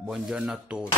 Buongiorno a tutti.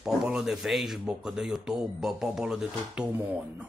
Popolo di Facebook, di YouTube, popolo di tutto il mondo.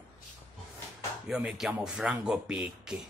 Io mi chiamo Franco Picchi.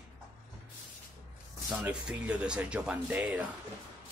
Sono il figlio di Sergio Pantera,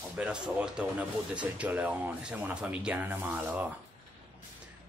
ovvero a sua volta un nipote di Sergio Leone. Siamo una famiglia animale, va.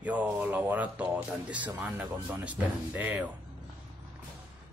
Io ho lavorato tantissimi anni con Don Sperandeo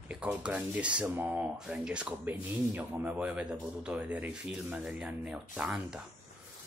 e col grandissimo Francesco Benigno, come voi avete potuto vedere i film degli anni 80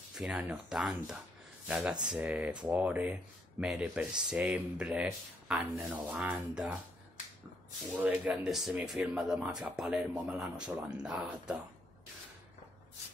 fino agli anni 80, ragazze fuori, mere per sempre, anni 90, uno dei grandissimi film da mafia a Palermo me l'hanno solo andata.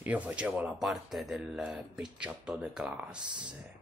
Io facevo la parte del picciotto di classe.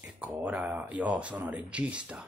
Ecco, ora io sono regista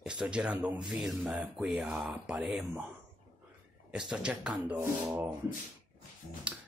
e sto girando un film qui a Palermo e sto cercando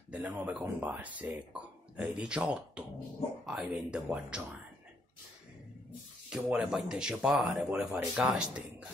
delle nuove comparse, ecco dai 18 ai 24 anni. Chi vuole partecipare, vuole fare casting,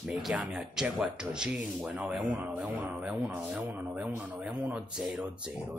mi chiami a C45 91 91 91 91 91 91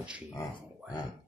005.